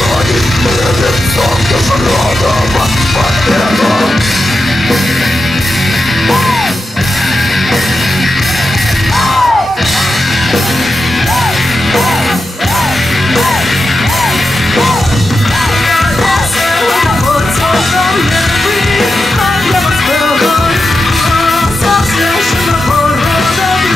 Body, murder, song, the murder, but, but, but, but,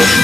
Sweet,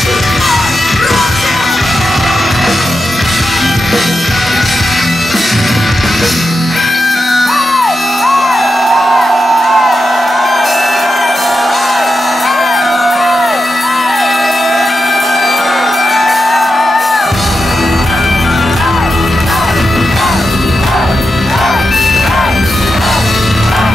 sweet,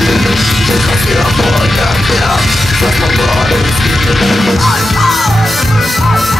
I feel more than enough From my body's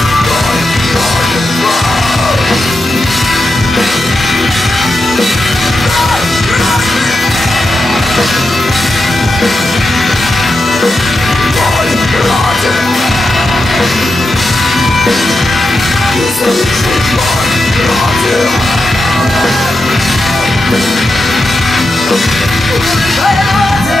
I don't want to